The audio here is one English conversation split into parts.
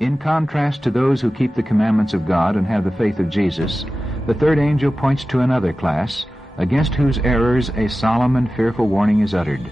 In contrast to those who keep the commandments of God and have the faith of Jesus, the third angel points to another class, against whose errors a solemn and fearful warning is uttered.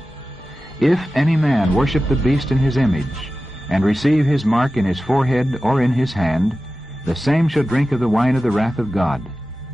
If any man worship the beast in his image, and receive his mark in his forehead or in his hand, the same shall drink of the wine of the wrath of God.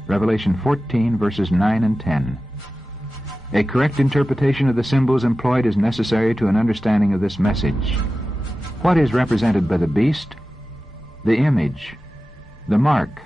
Revelation 14, verses 9 and 10. A correct interpretation of the symbols employed is necessary to an understanding of this message. What is represented by the beast? The image, the mark.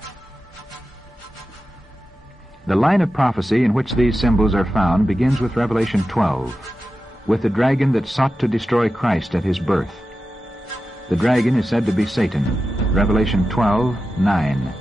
The line of prophecy in which these symbols are found begins with Revelation 12 with the dragon that sought to destroy Christ at his birth. The dragon is said to be Satan. Revelation 12, 9.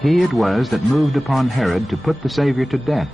He it was that moved upon Herod to put the Savior to death.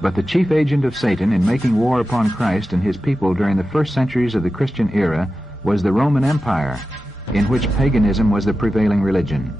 But the chief agent of Satan in making war upon Christ and his people during the first centuries of the Christian era was the Roman Empire, in which paganism was the prevailing religion.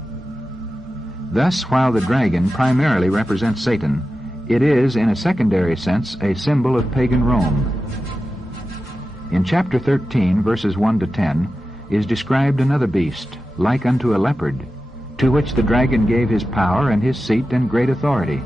Thus, while the dragon primarily represents Satan, it is, in a secondary sense, a symbol of pagan Rome. In chapter 13, verses 1 to 10, is described another beast, like unto a leopard, to which the dragon gave his power and his seat and great authority.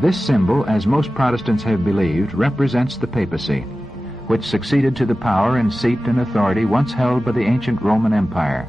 This symbol, as most Protestants have believed, represents the papacy, which succeeded to the power and seat and authority once held by the ancient Roman Empire.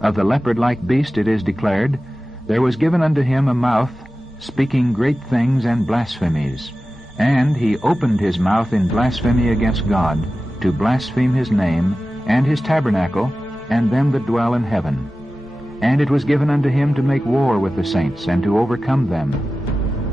Of the leopard-like beast it is declared, There was given unto him a mouth speaking great things and blasphemies. And he opened his mouth in blasphemy against God, to blaspheme his name, and his tabernacle, and them that dwell in heaven. And it was given unto him to make war with the saints, and to overcome them.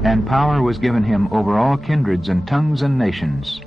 And power was given him over all kindreds and tongues and nations.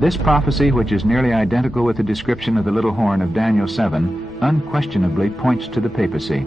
This prophecy, which is nearly identical with the description of the little horn of Daniel 7, unquestionably points to the papacy.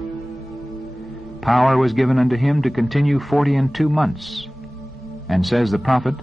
Power was given unto him to continue forty and two months. And says the prophet,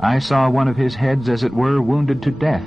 I saw one of his heads as it were wounded to death.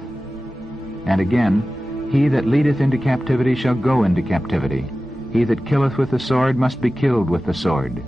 And again, He that leadeth into captivity shall go into captivity. He that killeth with the sword must be killed with the sword.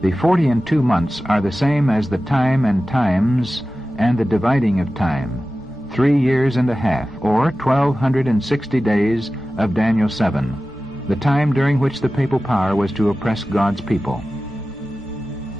The forty and two months are the same as the time and times and the dividing of time, three years and a half, or twelve hundred and sixty days of Daniel 7 the time during which the papal power was to oppress God's people.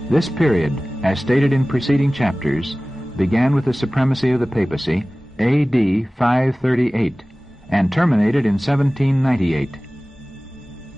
This period, as stated in preceding chapters, began with the supremacy of the papacy, A.D. 538, and terminated in 1798.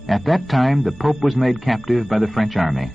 At that time, the Pope was made captive by the French army.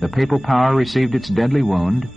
The papal power received its deadly wound,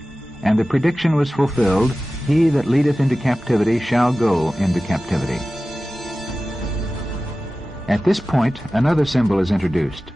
and the prediction was fulfilled, He that leadeth into captivity shall go into captivity. At this point, another symbol is introduced.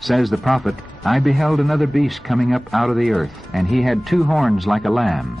Says the prophet, I beheld another beast coming up out of the earth, and he had two horns like a lamb.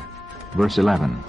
Verse 11.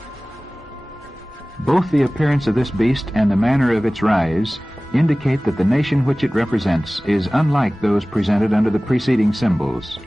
Both the appearance of this beast and the manner of its rise indicate that the nation which it represents is unlike those presented under the preceding symbols.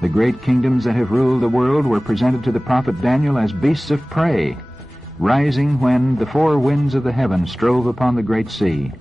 The great kingdoms that have ruled the world were presented to the prophet Daniel as beasts of prey, rising when the four winds of the heaven strove upon the great sea.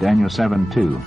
Daniel 7 2.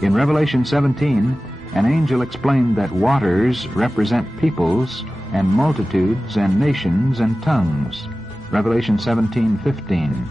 In Revelation 17, an angel explained that waters represent peoples and multitudes and nations and tongues. Revelation 17:15.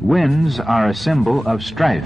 Winds are a symbol of strife.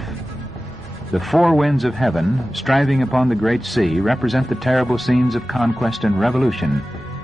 The four winds of heaven, striving upon the great sea, represent the terrible scenes of conquest and revolution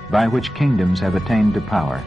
by which kingdoms have attained to power.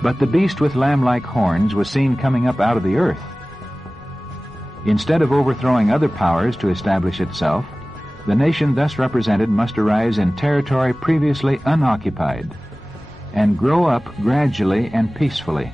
But the beast with lamb-like horns was seen coming up out of the earth. Instead of overthrowing other powers to establish itself, the nation thus represented must arise in territory previously unoccupied and grow up gradually and peacefully.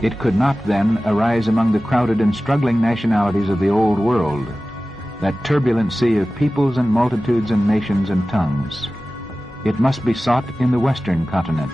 It could not then arise among the crowded and struggling nationalities of the Old World, that turbulent sea of peoples and multitudes and nations and tongues. It must be sought in the Western continent.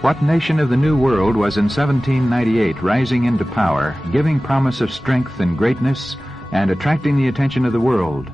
What nation of the New World was in 1798 rising into power, giving promise of strength and greatness, and attracting the attention of the world?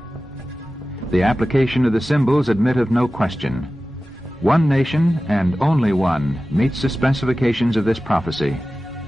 The application of the symbols admit of no question. One nation, and only one, meets the specifications of this prophecy.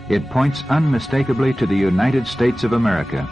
It points unmistakably to the United States of America.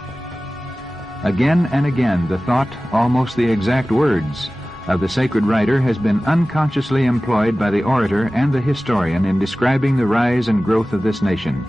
Again and again the thought, almost the exact words, of the sacred writer has been unconsciously employed by the orator and the historian in describing the rise and growth of this nation.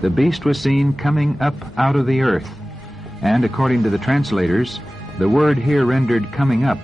The beast was seen coming up out of the earth, and according to the translators, the word here rendered coming up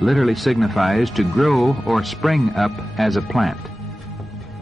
literally signifies to grow or spring up as a plant.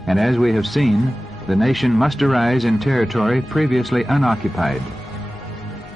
And as we have seen, the nation must arise in territory previously unoccupied.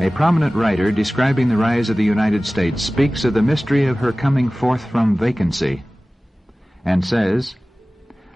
A prominent writer describing the rise of the United States speaks of the mystery of her coming forth from vacancy and says,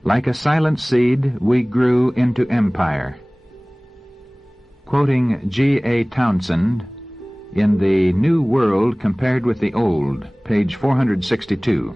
Like a silent seed, we grew into empire. Quoting G. A. Townsend in The New World Compared with the Old, page 462.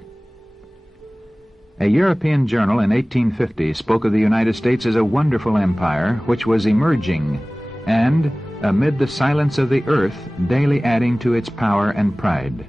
A European journal in 1850 spoke of the United States as a wonderful empire which was emerging and amid the silence of the earth, daily adding to its power and pride.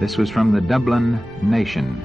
This was from the Dublin Nation.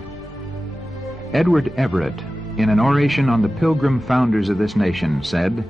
Edward Everett, in an oration on the pilgrim founders of this nation, said,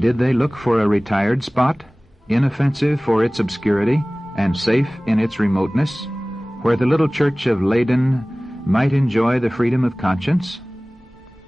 Did they look for a retired spot, inoffensive for its obscurity, and safe in its remoteness, where the little church of Leyden might enjoy the freedom of conscience?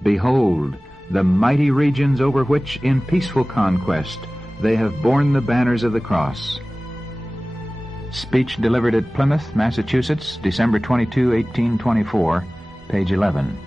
Behold, the mighty regions over which in peaceful conquest they have borne the banners of the cross. Speech delivered at Plymouth, Massachusetts, December 22, 1824, page 11.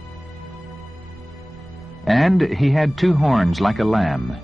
And he had two horns like a lamb.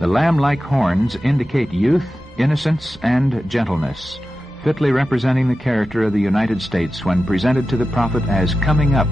The lamb-like horns indicate youth, innocence, and gentleness, fitly representing the character of the United States when presented to the prophet as coming up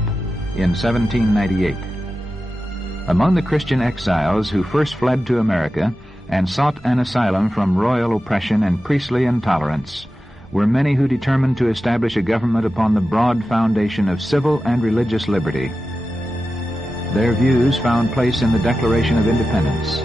in 1798. Among the Christian exiles who first fled to America and sought an asylum from royal oppression and priestly intolerance were many who determined to establish a government upon the broad foundation of civil and religious liberty. Their views found place in the Declaration of Independence,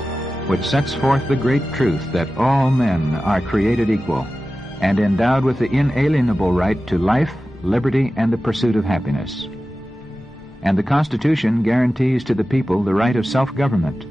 which sets forth the great truth that all men are created equal and endowed with the inalienable right to life, liberty, and the pursuit of happiness and the Constitution guarantees to the people the right of self-government,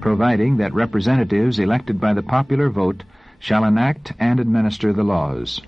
providing that representatives elected by the popular vote shall enact and administer the laws.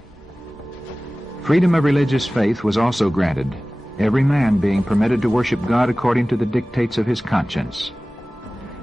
Freedom of religious faith was also granted, every man being permitted to worship God according to the dictates of his conscience.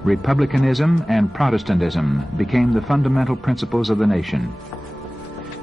Republicanism and Protestantism became the fundamental principles of the nation.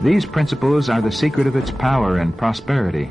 These principles are the secret of its power and prosperity.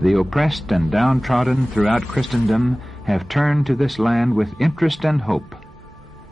The oppressed and downtrodden throughout Christendom have turned to this land with interest and hope.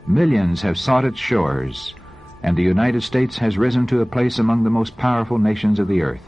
Millions have sought its shores, and the United States has risen to a place among the most powerful nations of the earth.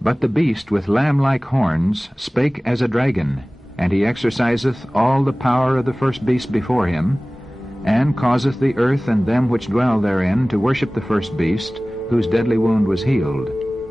But the beast with lamb-like horns spake as a dragon, and he exerciseth all the power of the first beast before him, and causeth the earth and them which dwell therein to worship the first beast, whose deadly wound was healed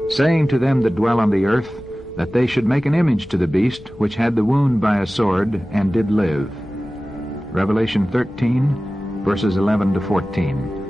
saying to them that dwell on the earth, that they should make an image to the beast which had the wound by a sword and did live. Revelation 13, verses 11 to 14.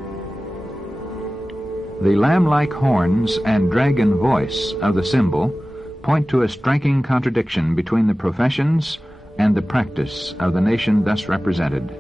The lamb-like horns and dragon voice of the symbol point to a striking contradiction between the professions and the practice of the nation thus represented.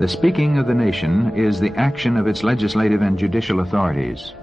The speaking of the nation is the action of its legislative and judicial authorities.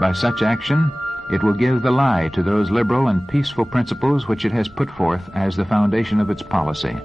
By such action, it will give the lie to those liberal and peaceful principles which it has put forth as the foundation of its policy.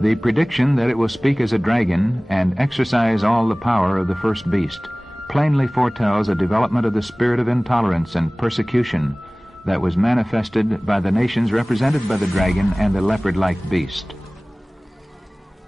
The prediction that it will speak as a dragon and exercise all the power of the first beast plainly foretells a development of the spirit of intolerance and persecution that was manifested by the nations represented by the dragon and the leopard-like beast.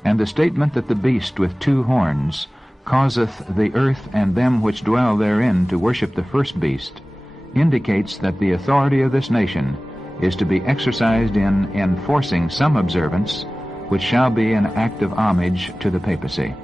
And the statement that the beast with two horns causeth the earth and them which dwell therein to worship the first beast, indicates that the authority of this nation is to be exercised in enforcing some observance which shall be an act of homage to the papacy.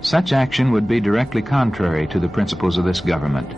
Such action would be directly contrary to the principles of this government,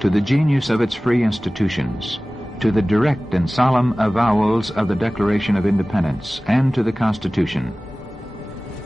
to the genius of its free institutions, to the direct and solemn avowals of the Declaration of Independence, and to the Constitution.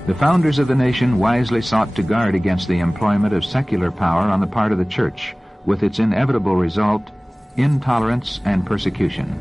The founders of the nation wisely sought to guard against the employment of secular power on the part of the church, with its inevitable result, intolerance and persecution.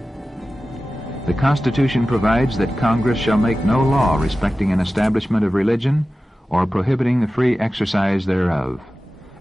The Constitution provides that Congress shall make no law respecting an establishment of religion or prohibiting the free exercise thereof,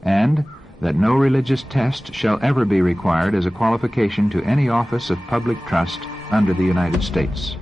and that no religious test shall ever be required as a qualification to any office of public trust under the United States.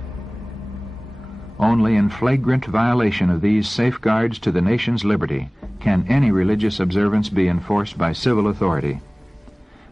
Only in flagrant violation of these safeguards to the nation's liberty can any religious observance be enforced by civil authority.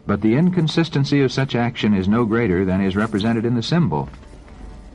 But the inconsistency of such action is no greater than is represented in the symbol.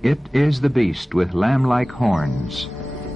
It is the beast with lamb-like horns,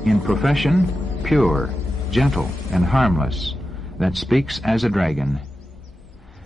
in profession pure, gentle, and harmless, that speaks as a dragon,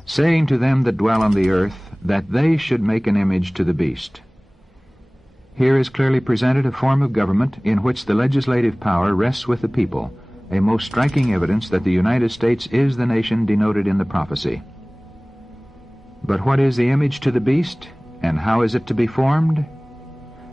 saying to them that dwell on the earth that they should make an image to the beast. Here is clearly presented a form of government in which the legislative power rests with the people, a most striking evidence that the United States is the nation denoted in the prophecy. But what is the image to the beast, and how is it to be formed?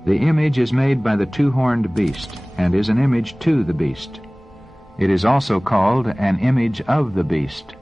The image is made by the two-horned beast, and is an image to the beast. It is also called an image of the beast.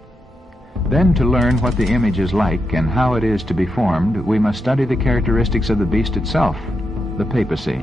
Then to learn what the image is like and how it is to be formed, we must study the characteristics of the beast itself, the papacy.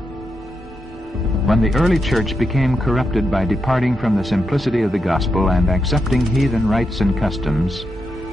When the early church became corrupted by departing from the simplicity of the gospel and accepting heathen rites and customs,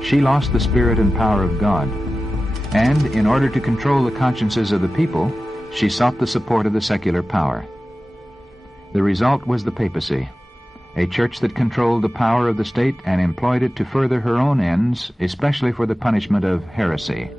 she lost the spirit and power of God. And in order to control the consciences of the people, she sought the support of the secular power. The result was the papacy, a church that controlled the power of the state and employed it to further her own ends, especially for the punishment of heresy.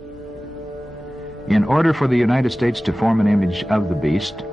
In order for the United States to form an image of the beast,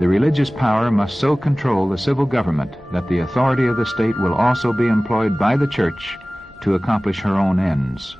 the religious power must so control the civil government that the authority of the state will also be employed by the church to accomplish her own ends.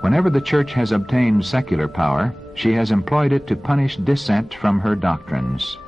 Whenever the church has obtained secular power, she has employed it to punish dissent from her doctrines.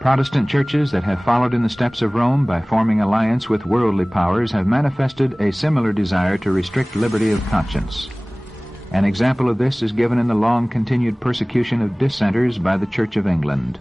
Protestant churches that have followed in the steps of Rome by forming alliance with worldly powers have manifested a similar desire to restrict liberty of conscience. An example of this is given in the long-continued persecution of dissenters by the Church of England.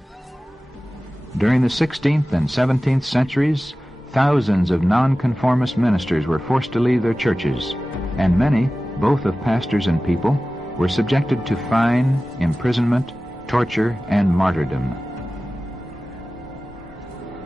During the 16th and 17th centuries, thousands of nonconformist ministers were forced to leave their churches, and many, both of pastors and people, were subjected to fine, imprisonment, torture, and martyrdom.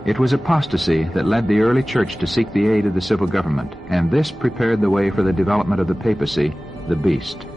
It was apostasy that led the early church to seek the aid of the civil government, and this prepared the way for the development of the papacy, the beast.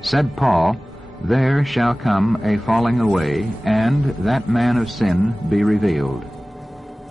Said Paul, There shall come a falling away, and that man of sin be revealed.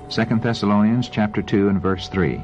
2 Thessalonians chapter 2 and verse 3.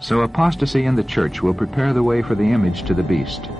So apostasy in the church will prepare the way for the image to the beast.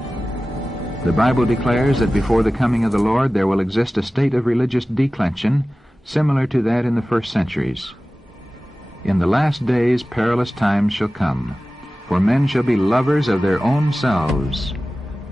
The Bible declares that before the coming of the Lord there will exist a state of religious declension similar to that in the first centuries. In the last days perilous times shall come, for men shall be lovers of their own selves,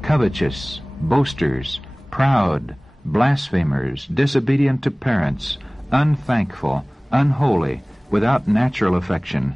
covetous, boasters, proud, blasphemers, disobedient to parents, unthankful, unholy, without natural affection,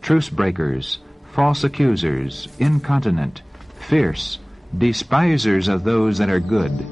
truce breakers, false accusers, incontinent, fierce, despisers of those that are good,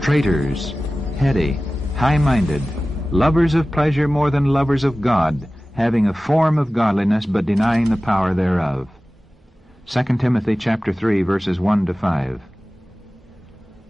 traitors, heady, high-minded, lovers of pleasure more than lovers of God, having a form of godliness but denying the power thereof. 2 Timothy chapter 3 verses 1 to 5.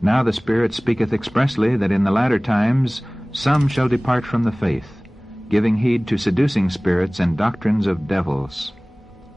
Now the Spirit speaketh expressly that in the latter times some shall depart from the faith, giving heed to seducing spirits and doctrines of devils.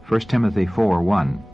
1 Timothy 4 1.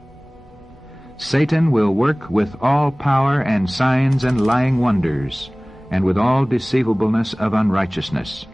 Satan will work with all power and signs and lying wonders, and with all deceivableness of unrighteousness.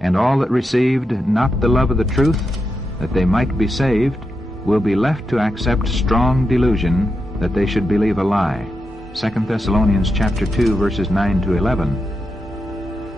And all that received not the love of the truth, that they might be saved, will be left to accept strong delusion, that they should believe a lie. 2 Thessalonians chapter 2, verses 9 to 11.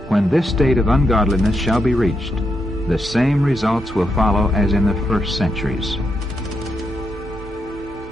When this state of ungodliness shall be reached, the same results will follow as in the first centuries.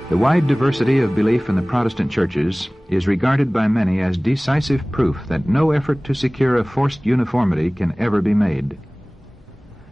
The wide diversity of belief in the Protestant churches is regarded by many as decisive proof that no effort to secure a forced uniformity can ever be made.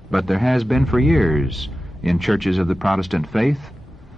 But there has been for years, in churches of the Protestant faith,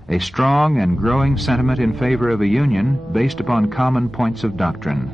a strong and growing sentiment in favor of a union based upon common points of doctrine.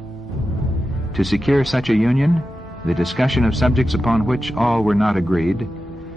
To secure such a union, the discussion of subjects upon which all were not agreed,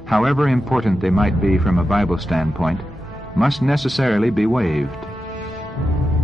however important they might be from a Bible standpoint, must necessarily be waived.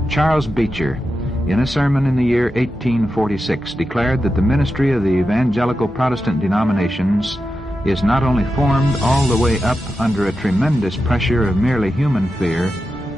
Charles Beecher, in a sermon in the year 1846, declared that the ministry of the evangelical Protestant denominations is not only formed all the way up under a tremendous pressure of merely human fear,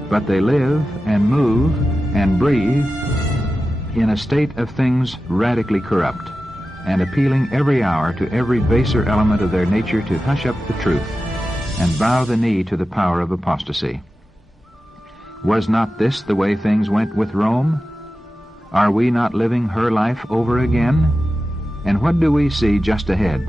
but they live and move and breathe in a state of things radically corrupt, and appealing every hour to every baser element of their nature to hush up the truth and bow the knee to the power of apostasy. Was not this the way things went with Rome? Are we not living her life over again? And what do we see just ahead?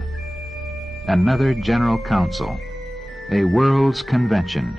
Another General Council, a World's Convention,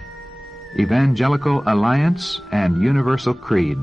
Evangelical Alliance, and Universal Creed.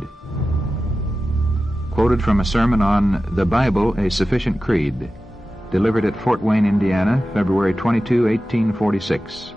Quoted from a sermon on The Bible, a Sufficient Creed, delivered at Fort Wayne, Indiana, February 22, 1846.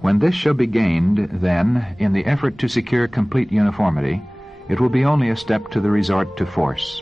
When this shall be gained, then, in the effort to secure complete uniformity, it will be only a step to the resort to force.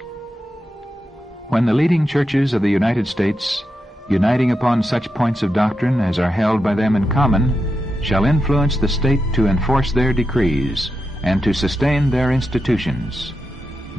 When the leading churches of the United States, uniting upon such points of doctrine as are held by them in common, shall influence the state to enforce their decrees and to sustain their institutions,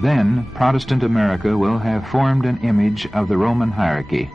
then Protestant America will have formed an image of the Roman hierarchy,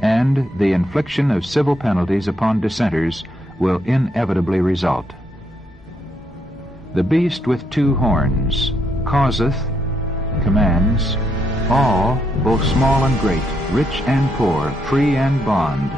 and the infliction of civil penalties upon dissenters will inevitably result. The beast with two horns causeth, commands, all, both small and great, rich and poor, free and bond,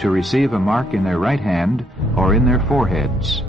to receive a mark in their right hand or in their foreheads,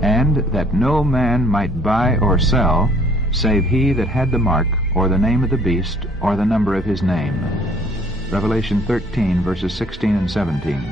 and that no man might buy or sell, save he that had the mark, or the name of the beast, or the number of his name. Revelation 13, verses 16 and 17.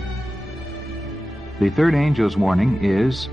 The third angel's warning is,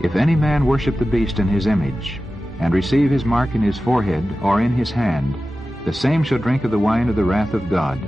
If any man worship the beast in his image, and receive his mark in his forehead or in his hand, the same shall drink of the wine of the wrath of God.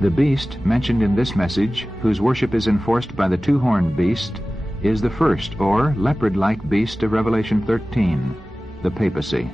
The beast mentioned in this message, whose worship is enforced by the two-horned beast, is the first, or leopard-like beast of Revelation 13, the papacy.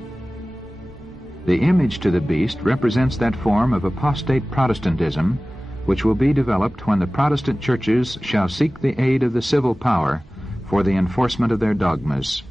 The image to the beast represents that form of apostate Protestantism which will be developed when the Protestant churches shall seek the aid of the civil power for the enforcement of their dogmas.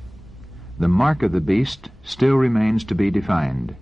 The mark of the beast still remains to be defined.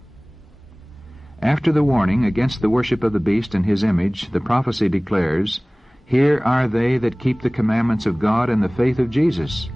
After the warning against the worship of the beast and his image, the prophecy declares, Here are they that keep the commandments of God and the faith of Jesus.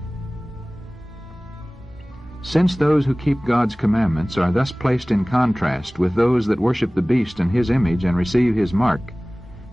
Since those who keep God's commandments are thus placed in contrast with those that worship the beast and his image and receive his mark,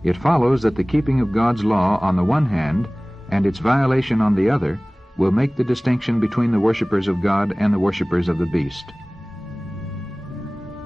it follows that the keeping of God's law on the one hand and its violation on the other will make the distinction between the worshippers of God and the worshippers of the beast.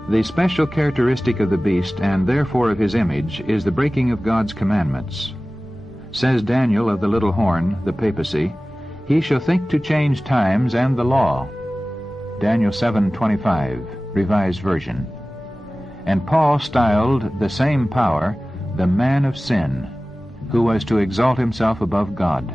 The special characteristic of the beast, and therefore of his image, is the breaking of God's commandments. Says Daniel of the little horn, the papacy, He shall think to change times and the law. Daniel 7:25, Revised Version. And Paul styled the same power the man of sin, who was to exalt himself above God.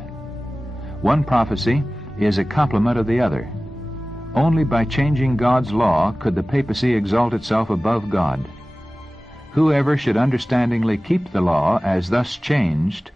One prophecy is a complement of the other. Only by changing God's law could the papacy exalt itself above God. Whoever should understandingly keep the law as thus changed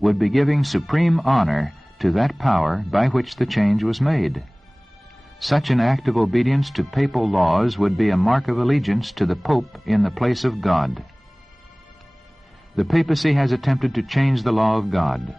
would be giving supreme honor to that power by which the change was made. Such an act of obedience to papal laws would be a mark of allegiance to the Pope in the place of God. The papacy has attempted to change the law of God.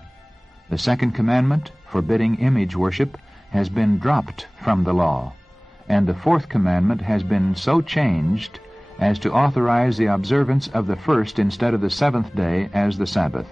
The second commandment, forbidding image worship, has been dropped from the law, and the fourth commandment has been so changed as to authorize the observance of the first instead of the seventh day as the Sabbath.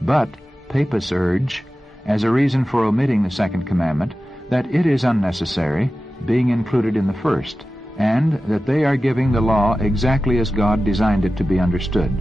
But papists urge, as a reason for omitting the second commandment, that it is unnecessary, being included in the first, and that they are giving the law exactly as God designed it to be understood.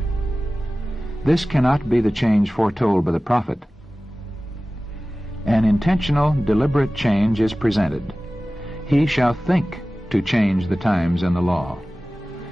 This cannot be the change foretold by the prophet. An intentional, deliberate change is presented. He shall think to change the times and the law.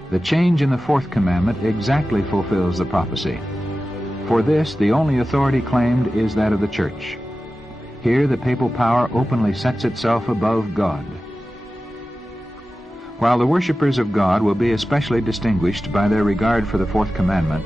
The change in the fourth commandment exactly fulfills the prophecy. For this, the only authority claimed is that of the church. Here the papal power openly sets itself above God. While the worshippers of God will be especially distinguished by their regard for the fourth commandment,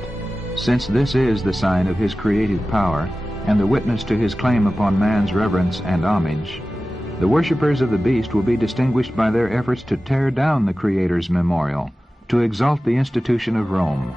since this is the sign of his creative power, and the witness to his claim upon man's reverence and homage, The worshippers of the beast will be distinguished by their efforts to tear down the Creator's memorial, to exalt the institution of Rome.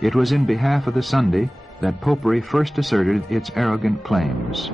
It was in behalf of the Sunday that Popery first asserted its arrogant claims,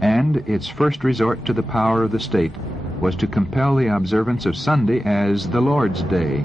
and its first resort to the power of the state was to compel the observance of Sunday as the Lord's Day.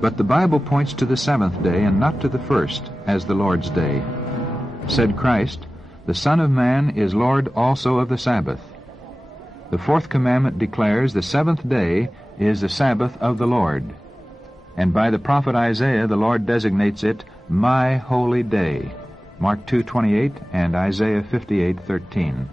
But the Bible points to the seventh day and not to the first as the Lord's Day. Said Christ, The Son of Man is Lord also of the Sabbath. The fourth commandment declares the seventh day is the Sabbath of the Lord. And by the prophet Isaiah the Lord designates it my holy day. Mark 2:28 and Isaiah 58:13.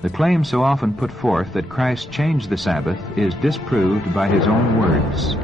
The claim so often put forth that Christ changed the Sabbath is disproved by his own words.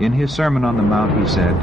In his Sermon on the Mount he said,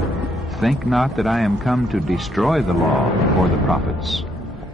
Think not that I am come to destroy the law or the prophets.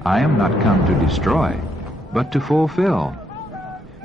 I am not come to destroy, but to fulfill.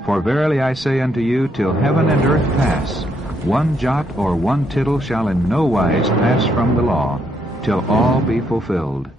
For verily I say unto you, till heaven and earth pass, one jot or one tittle shall in no wise pass from the law, till all be fulfilled.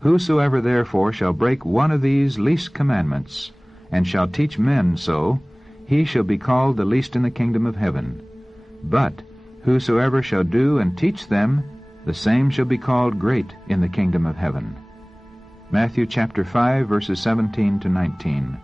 Whosoever therefore shall break one of these least commandments, and shall teach men so, he shall be called the least in the kingdom of heaven. But whosoever shall do and teach them, the same shall be called great in the kingdom of heaven. Matthew chapter 5 verses 17 to 19.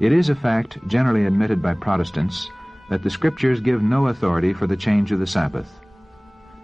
It is a fact generally admitted by Protestants that the Scriptures give no authority for the change of the Sabbath.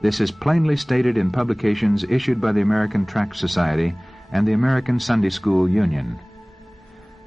This is plainly stated in publications issued by the American Tract Society and the American Sunday School Union.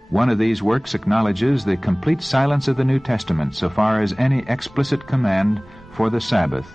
One of these works acknowledges the complete silence of the New Testament so far as any explicit command for the Sabbath,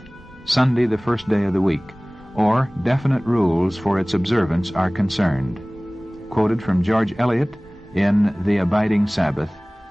Sunday the first day of the week, or definite rules for its observance are concerned. Quoted from George Elliott in The Abiding Sabbath,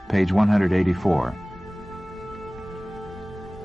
page 184.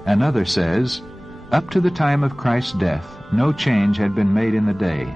Another says, up to the time of Christ's death, no change had been made in the day.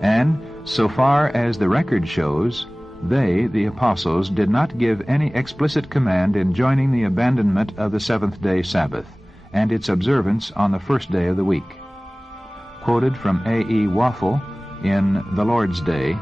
And, so far as the record shows, they, the apostles, did not give any explicit command enjoining the abandonment of the seventh day Sabbath, and its observance on the first day of the week. Quoted from A. E. Waffle in The Lord's Day,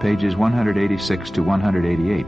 pages 186 to 188.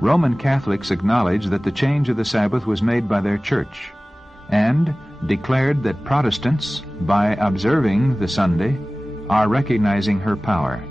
Roman Catholics acknowledge that the change of the Sabbath was made by their church, and declared that Protestants, by observing the Sunday, are recognizing her power.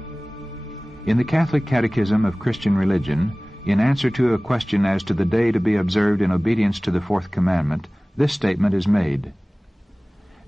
In the Catholic Catechism of Christian Religion, in answer to a question as to the day to be observed in obedience to the fourth commandment, this statement is made.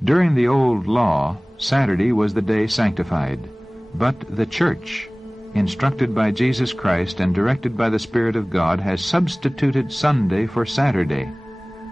During the old law, Saturday was the day sanctified, but the church, instructed by Jesus Christ and directed by the Spirit of God, has substituted Sunday for Saturday.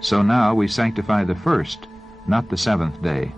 So now we sanctify the first, not the seventh day.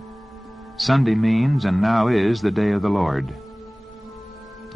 Sunday means and now is the day of the Lord.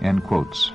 End quotes.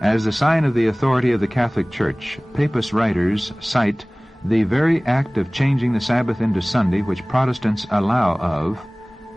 As the sign of the authority of the Catholic Church, Papist writers cite the very act of changing the Sabbath into Sunday which Protestants allow of,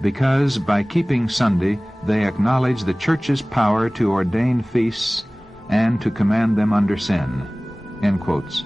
because by keeping Sunday they acknowledge the Church's power to ordain feasts and to command them under sin. End quotes.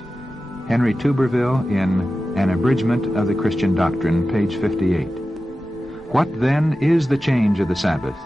Henry Tuberville in An Abridgment of the Christian Doctrine, page 58. What then is the change of the Sabbath?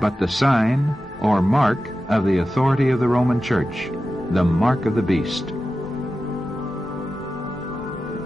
But the sign or mark of the authority of the Roman Church, the mark of the beast.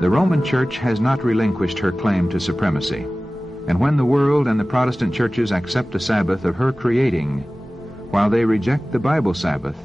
The Roman Church has not relinquished her claim to supremacy, and when the world and the Protestant churches accept a Sabbath of her creating, while they reject the Bible Sabbath,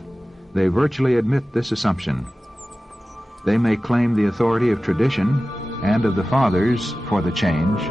they virtually admit this assumption. They may claim the authority of tradition and of the fathers for the change,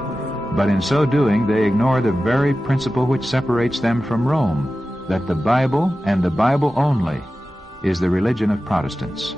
but in so doing they ignore the very principle which separates them from Rome, that the Bible and the Bible only is the religion of Protestants.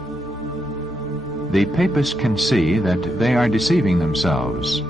The papists can see that they are deceiving themselves,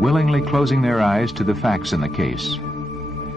willingly closing their eyes to the facts in the case.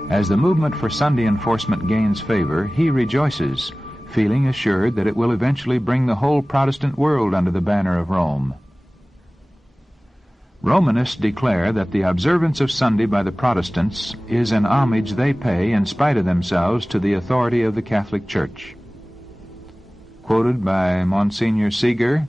As the movement for Sunday enforcement gains favor, he rejoices feeling assured that it will eventually bring the whole Protestant world under the banner of Rome. Romanists declare that the observance of Sunday by the Protestants is an homage they pay in spite of themselves to the authority of the Catholic Church. Quoted by Monsignor Segur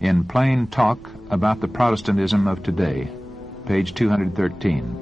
in Plain Talk about the Protestantism of Today, page 213.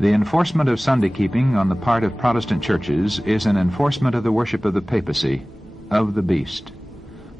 The enforcement of Sunday keeping on the part of Protestant churches is an enforcement of the worship of the papacy, of the beast.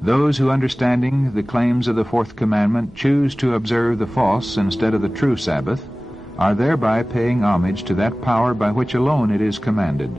Those who, understanding the claims of the fourth commandment, choose to observe the false instead of the true Sabbath, are thereby paying homage to that power by which alone it is commanded.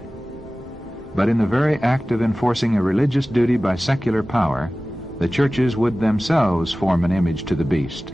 But in the very act of enforcing a religious duty by secular power, the churches would themselves form an image to the beast.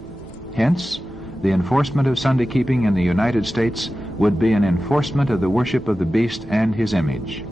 Hence, the enforcement of Sunday keeping in the United States would be an enforcement of the worship of the beast and his image.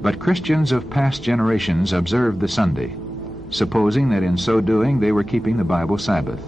But Christians of past generations observed the Sunday, supposing that in so doing they were keeping the Bible Sabbath.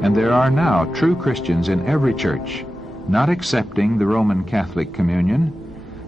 And there are now true Christians in every church, not excepting the Roman Catholic Communion,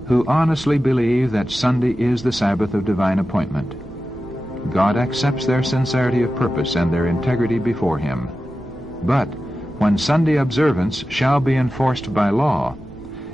who honestly believe that Sunday is the Sabbath of divine appointment. God accepts their sincerity of purpose and their integrity before Him. But when Sunday observance shall be enforced by law,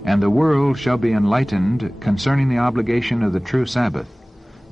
and the world shall be enlightened concerning the obligation of the true Sabbath.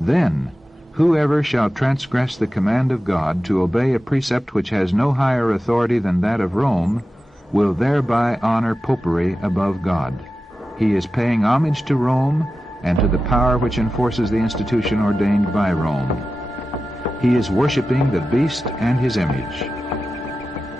Then whoever shall transgress the command of God to obey a precept which has no higher authority than that of Rome will thereby honor popery above God. He is paying homage to Rome and to the power which enforces the institution ordained by Rome. He is worshiping the beast and his image.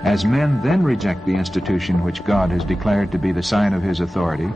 As men then reject the institution which God has declared to be the sign of his authority,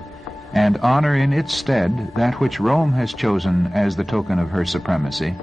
and honor in its stead that which Rome has chosen as the token of her supremacy,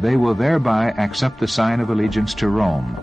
they will thereby accept the sign of allegiance to Rome,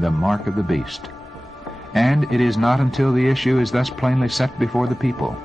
the mark of the beast. And it is not until the issue is thus plainly set before the people,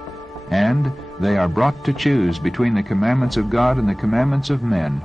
and they are brought to choose between the commandments of God and the commandments of men,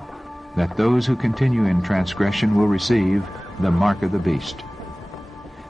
that those who continue in transgression will receive the mark of the beast.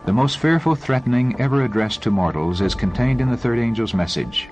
The most fearful threatening ever addressed to mortals is contained in the third angel's message.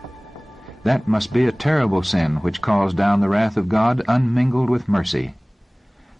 That must be a terrible sin which calls down the wrath of God unmingled with mercy.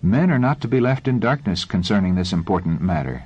Men are not to be left in darkness concerning this important matter.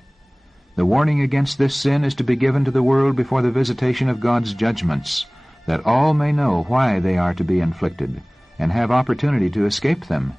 The warning against this sin is to be given to the world before the visitation of God's judgments, that all may know why they are to be inflicted, and have opportunity to escape them.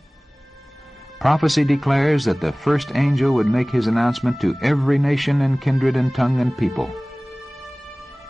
Prophecy declares that the first angel would make his announcement to every nation and kindred and tongue and people.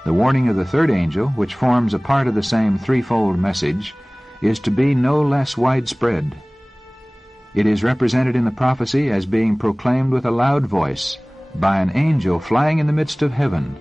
The warning of the third angel, which forms a part of the same threefold message, is to be no less widespread. It is represented in the prophecy as being proclaimed with a loud voice by an angel flying in the midst of heaven,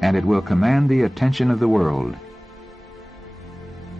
and it will command the attention of the world.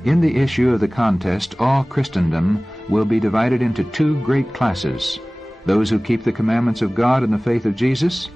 In the issue of the contest, all Christendom will be divided into two great classes those who keep the commandments of God and the faith of Jesus,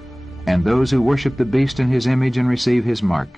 and those who worship the beast in his image and receive his mark.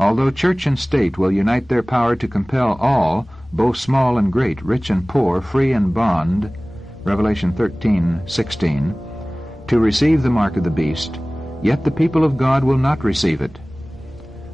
Although church and state will unite their power to compel all, both small and great, rich and poor, free and bond, Revelation 13:16, to receive the mark of the beast, yet the people of God will not receive it.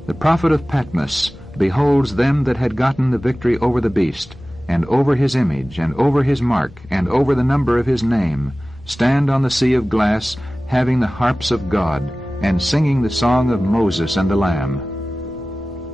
The prophet of Patmos beholds them that had gotten the victory over the beast, and over his image, and over his mark, and over the number of his name, stand on the sea of glass, having the harps of God, and singing the song of Moses and the Lamb.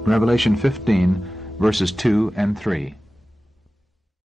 Revelation 15, verses 2 and 3.